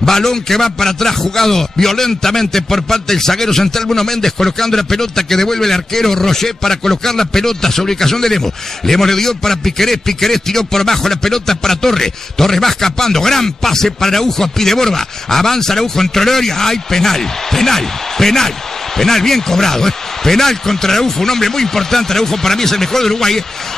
Balón que va para atrás, jugado violentamente por parte del zaguero central Bruno Méndez, colocando la pelota que devuelve el arquero Roger para colocar la pelota sobre ubicación de Lemos. Lemos le dio para Piquerés, Piquerés tiró por abajo la pelota para Torres. Torres va escapando, gran pase para Araujo a Pideborba. Avanza Araujo en Troloria. ¡Ay, penal! Penal, penal. Penal bien cobrado, ¿eh? Penal contra Araujo, un hombre muy importante. Araujo para mí es el mejor de Uruguay. ¿eh?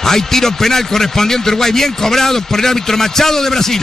Hay tiro penal correspondiente a Uruguay, bien cobrado por el árbitro Machado de Brasil.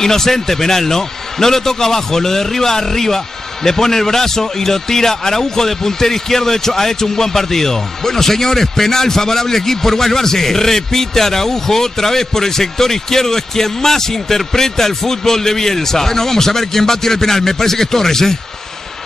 Inocente penal, ¿no? No lo toca abajo, lo derriba arriba. Le pone el brazo y lo tira. Araujo de puntero izquierdo hecho, ha hecho un buen partido. Bueno, señores, penal favorable al equipo Uruguay Barce. Repite Araujo otra vez por el sector izquierdo. Es quien más interpreta el fútbol de Bielsa. Bueno, vamos a ver quién va a tirar el penal. Me parece que es Torres, ¿eh?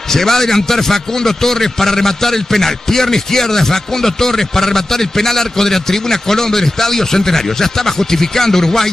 Se va a adelantar Facundo Torres para rematar el penal. Pierna izquierda, Facundo Torres para rematar el penal arco de la tribuna Colombia del Estadio Centenario. Ya estaba justificando Uruguay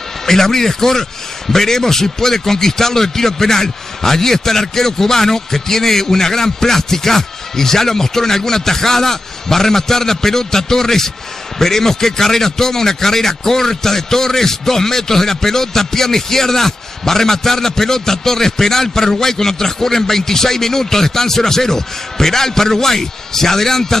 el abrir score. Veremos si puede conquistarlo de tiro penal. Allí está el arquero cubano que tiene una gran plástica y ya lo mostró en alguna tajada. Va a rematar la pelota Torres. Veremos qué carrera toma. Una carrera corta de Torres. Dos metros de la pelota. Pierna izquierda. Va a rematar la pelota Torres. Penal para Uruguay cuando transcurren 26 minutos. Están 0 a 0. Penal para Uruguay. Se adelanta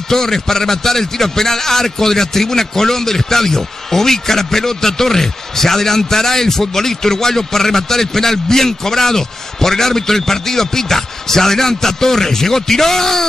Torres para rematar el tiro penal. Arco de la tribuna Colón del estadio. Ubica la pelota Torres. Se adelantará el futbolista uruguayo para rematar el penal bien cobrado por el árbitro del partido. Pita. Se adelanta Torres. Llegó, tiró.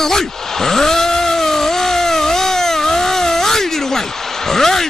¡Gol! ¡Gol de Uruguay!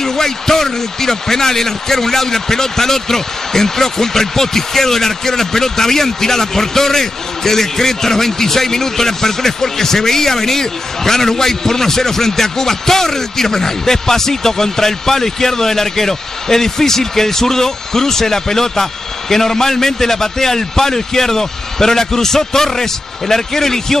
Uruguay, Torres de tiro penal, el arquero a un lado y la pelota al otro. Entró junto al poste izquierdo del arquero, la pelota bien tirada por Torres, que decreta los 26 minutos la apertura porque se veía venir. Gana Uruguay por 1-0 frente a Cuba. Torres de tiro penal. Despacito contra el palo izquierdo del arquero. Es difícil que el zurdo cruce la pelota, que normalmente la patea al palo izquierdo, pero la cruzó Torres. El arquero eligió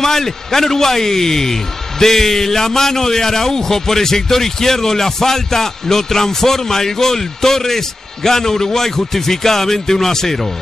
mal. Gana Uruguay. De la mano de Araujo por el sector izquierdo, la falta lo transforma el gol. Torres gana Uruguay justificadamente 1 a 0.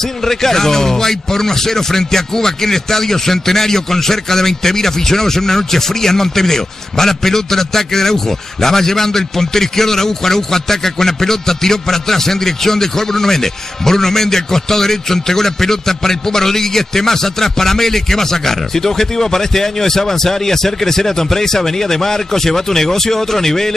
Sin Gana recargo. Uruguay por 1 a 0 frente a Cuba aquí en el Estadio Centenario con cerca de 20.000 aficionados en una noche fría en Montevideo. Va la pelota al ataque de Araujo. La va llevando el puntero izquierdo Araujo. Araujo ataca con la pelota, tiró para atrás en dirección del jugador Bruno Méndez. Bruno Méndez al costado derecho entregó la pelota para el Puma Rodríguez y este más atrás para Mele que va a sacar. Si tu objetivo para este año es avanzar y hacer crecer a tu empresa, venía de Marco, lleva tu negocio a otro nivel,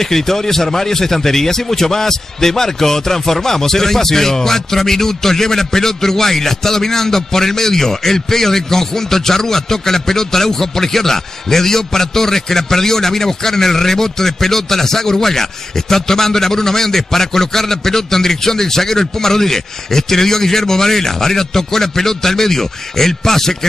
escritorios, armarios, estanterías y mucho más. De Marco, transformamos el espacio. 34 minutos, lleva la pelota Uruguay, la está dominando por el medio. El pello del conjunto Charrúa toca la pelota Araujo por la izquierda. Le dio para Torres que la perdió, la vino a buscar en el rebote de pelota la saga uruguaya. Está tomando la Bruno Méndez para colocar la pelota en dirección del zaguero el Puma Rodríguez. Este le dio a Guillermo Varela. Varela tocó la pelota al medio. El pase que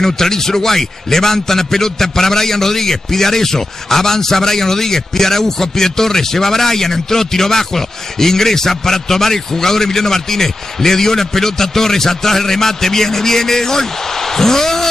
neutraliza Uruguay. Levanta la pelota para Brian Rodríguez. Pide Arezo. Avanza Brian Rodríguez. Pide Araujo. Pide Torres. Se va Brian. Entró, tiro bajo. Ingresa para tomar el jugador Emiliano Martínez. Le dio la pelota a Torres. Atrás el remate. Viene, viene. Gol. Gol.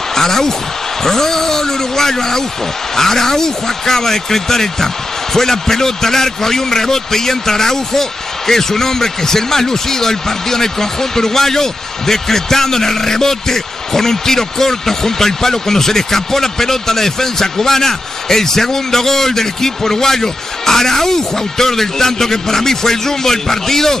Araujo. Gol uruguayo Araujo. Araujo acaba de decretar el tanto. Fue la pelota al arco, había un rebote y entra Araujo, que es un hombre que es el más lucido del partido en el conjunto uruguayo, decretando en el rebote con un tiro corto junto al palo cuando se le escapó la pelota a la defensa cubana. El segundo gol del equipo uruguayo. Araujo, autor del tanto que para mí fue el rumbo del partido.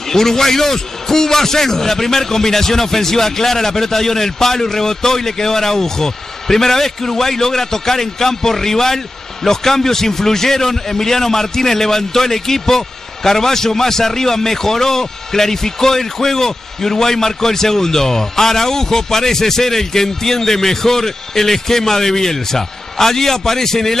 Uruguay 2, Cuba 0. La primera combinación ofensiva clara, la pelota dio en el palo y rebotó y le quedó a Araujo. Primera vez que Uruguay logra tocar en campo rival. Los cambios influyeron. Emiliano Martínez levantó el equipo. Carballo más arriba mejoró, clarificó el juego y Uruguay marcó el segundo. Araujo parece ser el que entiende mejor el esquema de Bielsa. Allí aparece en el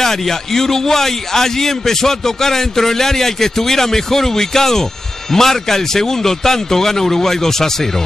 área y Uruguay allí empezó a tocar adentro del área el que estuviera mejor ubicado. Marca el segundo tanto, gana Uruguay 2 a 0.